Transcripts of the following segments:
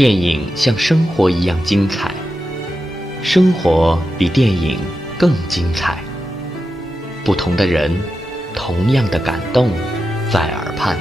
电影像生活一样精彩，生活比电影更精彩。不同的人，同样的感动，在耳畔。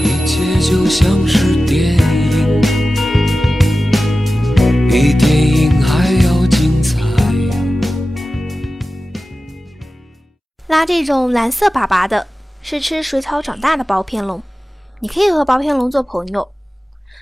一切就像是电影，比电影还要精彩。拉这种蓝色粑粑的，是吃水草长大的薄片龙，你可以和薄片龙做朋友。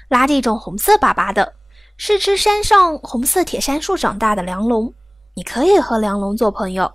拉这种红色粑粑的，是吃山上红色铁杉树长大的梁龙，你可以和梁龙做朋友。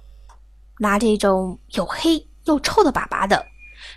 拉这种又黑又臭的粑粑的，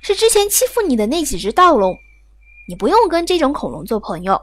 是之前欺负你的那几只盗龙，你不用跟这种恐龙做朋友。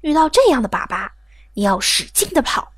遇到这样的粑粑，你要使劲的跑。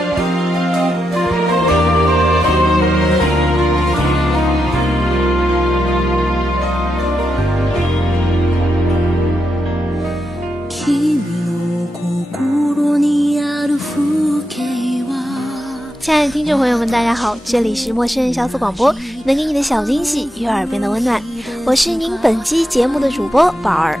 听众朋友们，大家好，这里是陌生人小组广播，能给你的小惊喜与耳边的温暖，我是您本期节目的主播宝儿。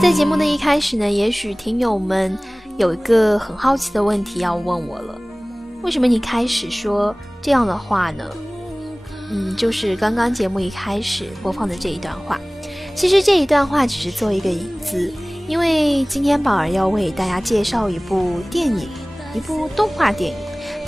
在节目的一开始呢，也许听友们有一个很好奇的问题要问我了，为什么你开始说这样的话呢？嗯，就是刚刚节目一开始播放的这一段话，其实这一段话只是做一个引子。因为今天宝儿要为大家介绍一部电影，一部动画电影，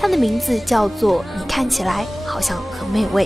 它的名字叫做《你看起来好像很美味》。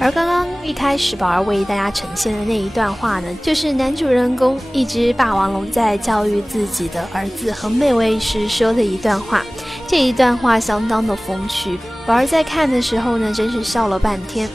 而刚刚一开始，宝儿为大家呈现的那一段话呢，就是男主人公一只霸王龙在教育自己的儿子很美味时说的一段话。这一段话相当的风趣，宝儿在看的时候呢，真是笑了半天。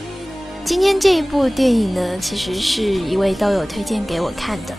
今天这一部电影呢，其实是一位都友推荐给我看的。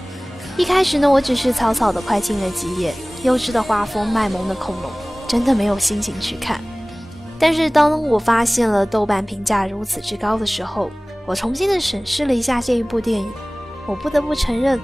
一开始呢，我只是草草的快进了几页，幼稚的画风、卖萌的恐龙，真的没有心情去看。但是当我发现了豆瓣评价如此之高的时候，我重新的审视了一下这一部电影，我不得不承认，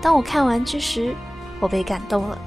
当我看完之时，我被感动了。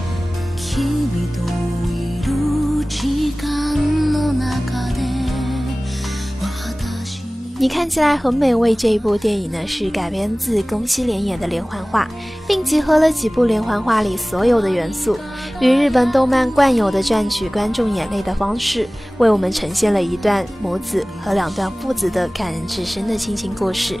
你看起来很美味。这一部电影呢，是改编自宫西连演的连环画，并集合了几部连环画里所有的元素，与日本动漫惯有的赚取观众眼泪的方式，为我们呈现了一段母子和两段父子的感人至深的亲情故事。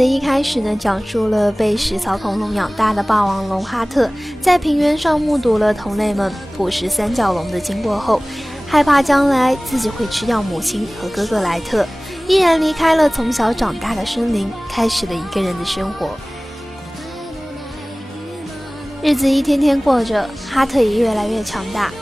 的一开始呢，讲述了被食草恐龙养大的霸王龙哈特，在平原上目睹了同类们捕食三角龙的经过后，害怕将来自己会吃掉母亲和哥哥莱特，毅然离开了从小长大的森林，开始了一个人的生活。日子一天天过着，哈特也越来越强大，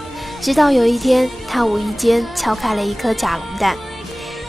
直到有一天，他无意间敲开了一颗甲龙蛋，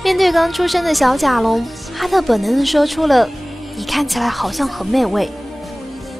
面对刚出生的小甲龙。哈特本能地说出了：“你看起来好像很美味。”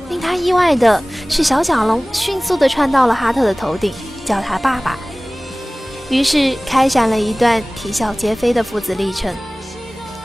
令他意外的是，小甲龙迅速地窜到了哈特的头顶，叫他爸爸。于是开展了一段啼笑皆非的父子历程。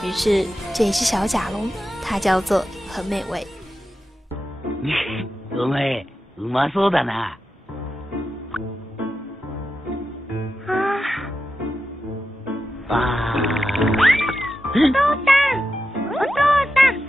于是这只小甲龙，它叫做很美味。お前うまそうだな。啊。 お父さん。お父さん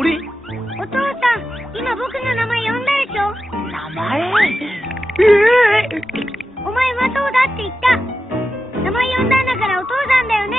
俺お父さん。今僕の名前呼んだでしょ？名前？ええー、お前うまそうだって言った。名前呼んだんだからお父さんだよね。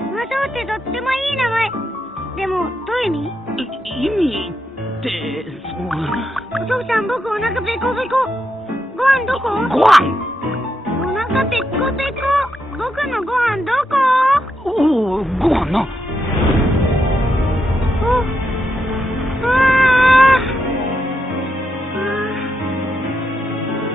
うまそうってとってもいい名前。でもどういう意味？意味ってそう。お父さん僕お腹ペコペコ。ご飯どこ？ご飯。お腹ペコペコ。僕のご飯どこ？おおご飯な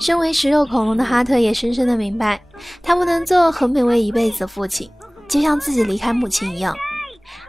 身为食肉恐龙的哈特也深深的明白，他不能做很美味一辈子的父亲，就像自己离开母亲一样。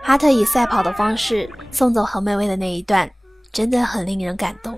哈特以赛跑的方式送走很美味的那一段，真的很令人感动。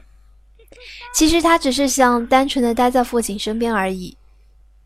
其实他只是想单纯的待在父亲身边而已。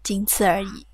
仅此而已。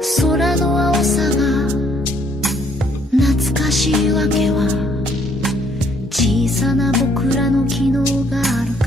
空の青さが懐かしいわけは小さな僕らの機能がある。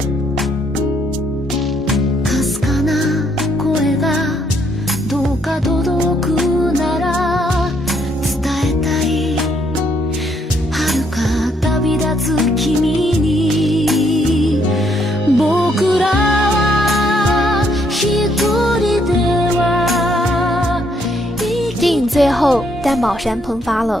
宝山喷发了，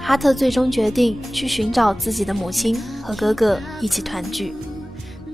哈特最终决定去寻找自己的母亲和哥哥一起团聚，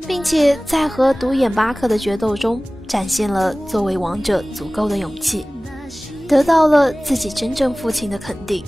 并且在和独眼巴克的决斗中展现了作为王者足够的勇气，得到了自己真正父亲的肯定。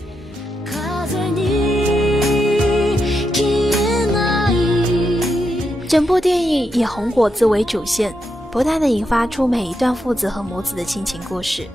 整部电影以红果子为主线，不断的引发出每一段父子和母子的亲情故事。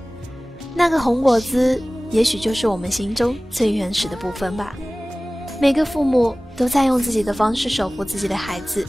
那个红果子，也许就是我们心中最原始的部分吧。每个父母都在用自己的方式守护自己的孩子。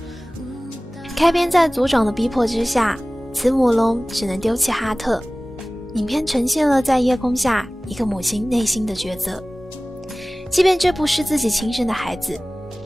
开篇在族长的逼迫之下，慈母龙只能丢弃哈特。影片呈现了在夜空下一个母亲内心的抉择。即便这不是自己亲生的孩子，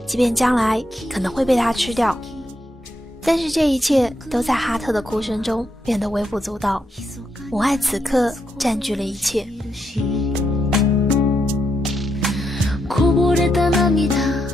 即便将来可能会被他吃掉，但是这一切都在哈特的哭声中变得微不足道。母爱此刻占据了一切。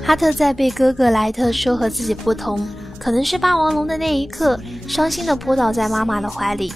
哈特在被哥哥莱特说和自己不同，可能是霸王龙的那一刻，伤心的扑倒在妈妈的怀里。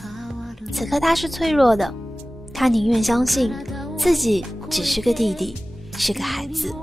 此刻他是脆弱的，他宁愿相信自己只是个弟弟，是个孩子。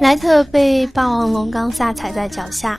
莱特被霸王龙冈萨踩在脚下，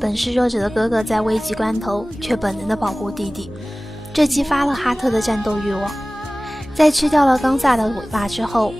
本是弱者的哥哥在危急关头却本能的保护弟弟。这激发了哈特的战斗欲望。在吃掉了冈萨的尾巴之后，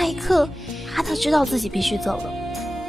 那一刻，哈特知道自己必须走了，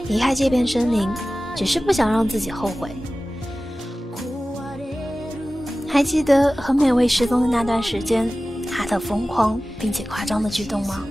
离开这片森林，只是不想让自己后悔。还记得和美味失踪的那段时间，哈特疯狂并且夸张的举动吗？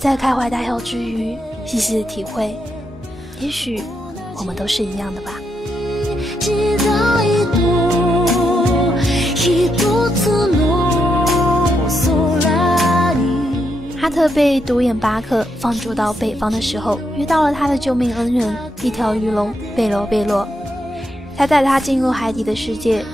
在开怀大笑之余，细细的体会，也许我们都是一样的吧。哈特被独眼巴克放逐到北方的时候，遇到了他的救命恩人——一条鱼龙贝罗贝洛。他带他进入海底的世界，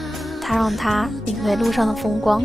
他让他领略路上的风光。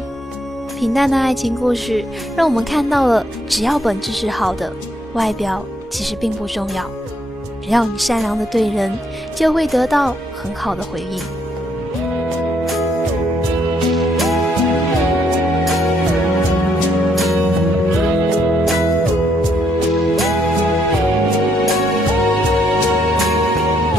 平淡的爱情故事让我们看到了，只要本质是好的，外表其实并不重要。只要你善良的对人，就会得到很好的回应。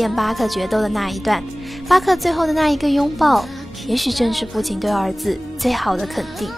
特和独眼巴克决斗的那一段，巴克最后的那一个拥抱，也许正是父亲对儿子最好的肯定。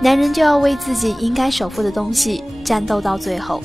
男人就要为自己应该守护的东西战斗到最后。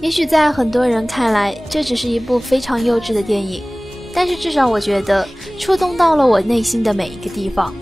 也许在很多人看来，这只是一部非常幼稚的电影，但是至少我觉得触动到了我内心的每一个地方。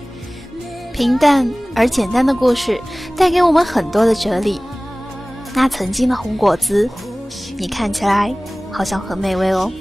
平淡而简单的故事，带给我们很多的哲理。那曾经的红果子，你看起来。好像很美味哦。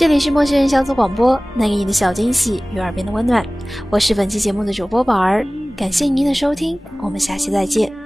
这里是陌生人小组广播，带给你的小惊喜与耳边的温暖。我是本期节目的主播宝儿，感谢您的收听，我们下期再见。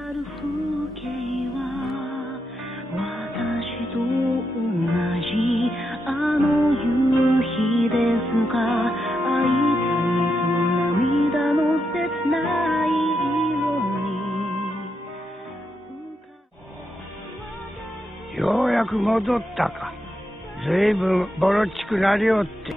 ずいぶんボロチくなりおって。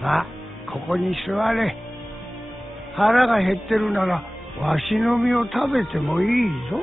まあ、ここに座れ。腹が減ってるなら、わしの実を食べてもいいぞ。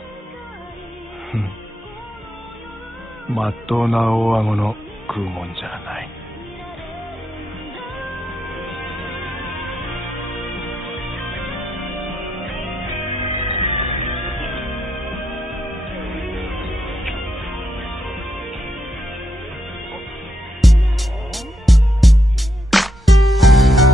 まっとうな大顎の食うもんじゃない。